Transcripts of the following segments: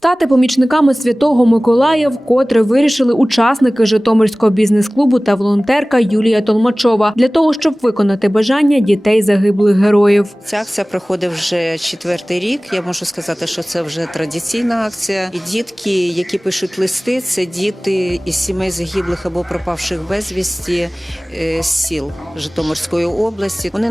Стати помічниками святого Миколая вкотре вирішили учасники Житомирського бізнес-клубу та волонтерка Юлія Толмачова для того, щоб виконати бажання дітей загиблих героїв. Ця акція проходить вже четвертий рік. Я можу сказати, що це вже традиційна акція. І дітки, які пишуть листи, це діти із сімей загиблих або пропавших безвісті е, з сіл Житомирської області. Вони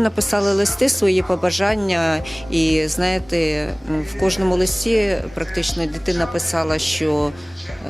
написали листи, свої побажання, і знаєте, в кожному листі практично дитина писала, що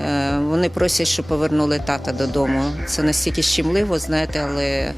е, вони просять, щоб повернули тата додому. Це настільки щемливо, знаєте, але.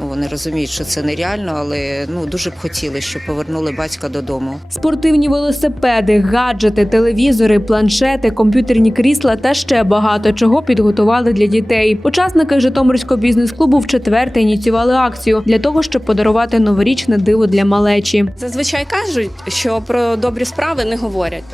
Ну, вони розуміють, що це нереально, але ну дуже б хотіли, щоб повернули батька додому. Спортивні велосипеди, гаджети, телевізори, планшети, комп'ютерні крісла та ще багато чого підготували для дітей. Учасники Житомирського бізнес-клубу вчетверте ініціювали акцію для того, щоб подарувати новорічне диво для малечі. Зазвичай кажуть, що про добрі справи не говорять.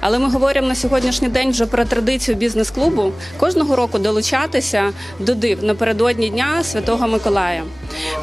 Але ми говоримо на сьогоднішній день вже про традицію бізнес-клубу кожного року долучатися до див напередодні дня Святого Миколая.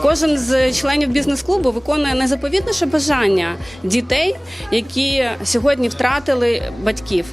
Кожен з членів бізнес-клубу виконує найзаповітніше бажання дітей, які сьогодні втратили батьків.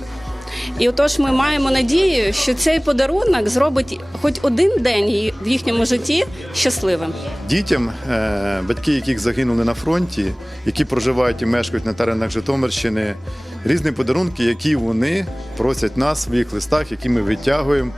І отож ми маємо надію, що цей подарунок зробить хоч один день в їхньому житті щасливим. Дітям, е, батьки, яких загинули на фронті, які проживають і мешкають на теренах Житомирщини, різні подарунки, які вони просять нас в своїх листах, які ми витягуємо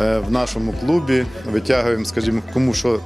е, в нашому клубі, витягуємо, скажімо, кому що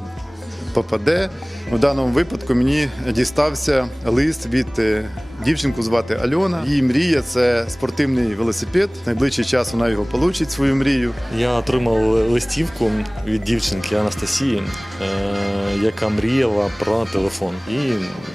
попаде. У даному випадку мені дістався лист від е, дівчинку звати Альона. Її мрія це спортивний велосипед. Найближчий час вона його получить, свою мрію. Я отримав листівку від дівчинки Анастасії, е, яка мріяла про телефон, і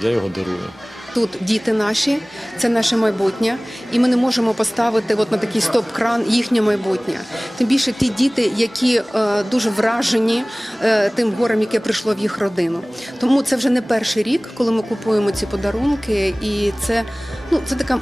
я його дарую. Тут діти наші, це наше майбутнє, і ми не можемо поставити от на такий стоп-кран їхнє майбутнє. Тим більше ті діти, які е, дуже вражені е, тим горем, яке прийшло в їх родину. Тому це вже не перший рік, коли ми купуємо ці подарунки, і це ну це така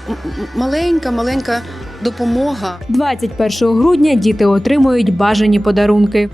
маленька, маленька допомога. 21 грудня діти отримують бажані подарунки.